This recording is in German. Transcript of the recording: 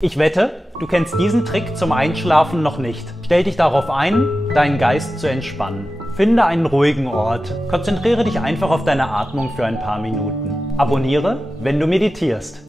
Ich wette, du kennst diesen Trick zum Einschlafen noch nicht. Stell dich darauf ein, deinen Geist zu entspannen. Finde einen ruhigen Ort. Konzentriere dich einfach auf deine Atmung für ein paar Minuten. Abonniere, wenn du meditierst.